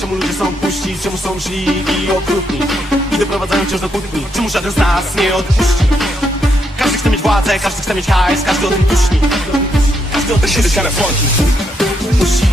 Czemu ludzie są puści, czemu są źli i okrutni? I doprowadzają wciąż do kłótni Czemu żaden z nas nie odpuści? Każdy chce mieć władzę, każdy chce mieć hajs Każdy o tym tuśni Każdy o tym Puści.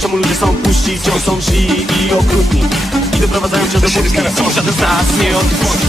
Czemu ludzie są puści, czemu są źli i okrutni? I doprowadzają wciąż do kłótni Czemu żaden z nas nie odpuści?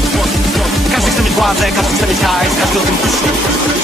Każdy chce mieć władzę, każdy chce mieć hajs Każdy o tym tuśni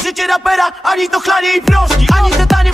Życie rapera, ani to chlanie i proszki Ani te tanie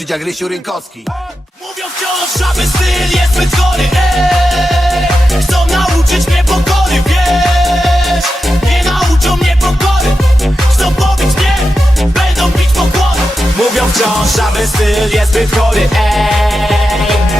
Skończyć jak Rysiu Rynkowski. Mówią wciąż, aby styl jest zbyt chory. Chcą nauczyć mnie pokory, wiesz. Nie nauczą mnie pokory. Chcą pobić mnie, będą bić pokłony. Mówią wciąż, aby styl jest zbyt chory.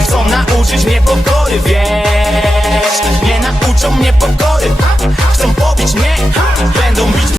Chcą nauczyć mnie pokory, wiesz. Nie nauczą mnie pokory